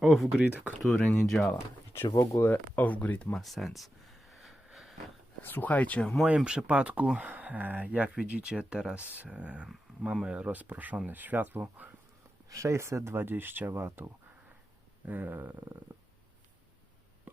off-grid, który nie działa i czy w ogóle off-grid ma sens. Słuchajcie, w moim przypadku, e, jak widzicie, teraz e, mamy rozproszone światło 620 W.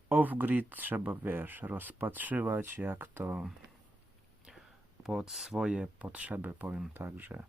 Off-grid trzeba, wiesz, rozpatrywać jak to pod swoje potrzeby, powiem tak, że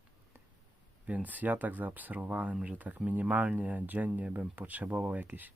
więc ja tak zaobserwowałem, że tak minimalnie dziennie bym potrzebował jakieś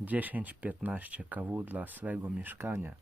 10-15 kW dla swojego mieszkania.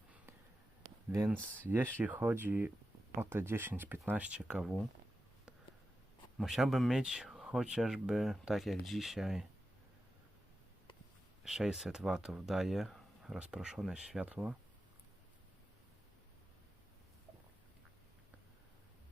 Więc jeśli chodzi o te 10-15 kW, musiałbym mieć chociażby tak jak dzisiaj 600 W daje rozproszone światło.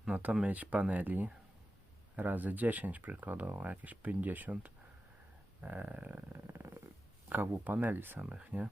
No to mieć paneli razy 10 przykładowo, jakieś 50 e, kW paneli samych, nie?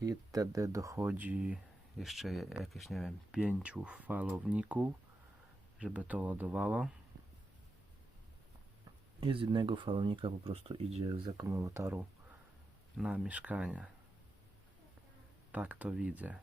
I wtedy dochodzi jeszcze jakieś, nie wiem, 5 falowników, żeby to ładowało. I z jednego falownika po prostu idzie z akumulatoru na mieszkanie. Tak to widzę.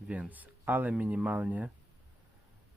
Więc, ale minimalnie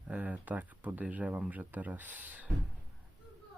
E, tak podejrzewam, że teraz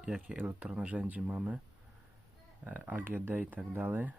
jakie elektronarzędzie mamy? E, AGD i tak dalej.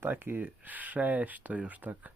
Taki 6 to już tak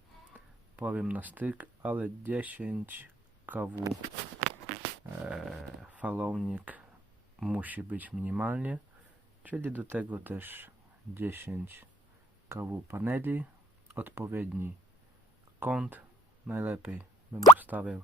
powiem na styk, ale 10 kW e, falownik musi być minimalnie czyli do tego też 10 kW paneli odpowiedni kąt. Najlepiej bym ustawiał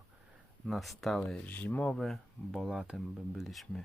na stale zimowe, bo latem by byliśmy,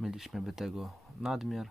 mieliśmy by tego nadmiar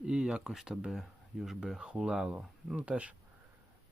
i jakoś to by już by hulało. No też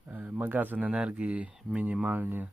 e, magazyn energii minimalnie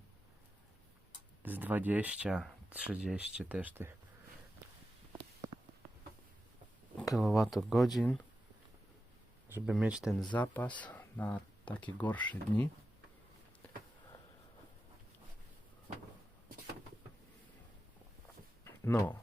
z 20-30 też tych kilowatogodzin, żeby mieć ten zapas na takie gorsze dni. No.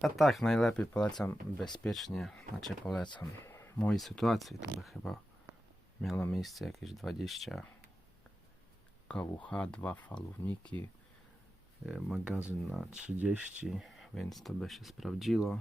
A tak, najlepiej polecam bezpiecznie, znaczy polecam. W mojej sytuacji to by chyba miało miejsce jakieś 20 kWh, dwa falowniki, y, magazyn na 30, więc to by się sprawdziło.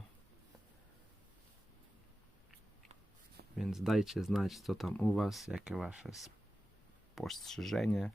Więc dajcie znać, co tam u Was, jakie Wasze spostrzeżenie,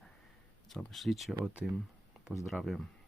co myślicie o tym. Pozdrawiam.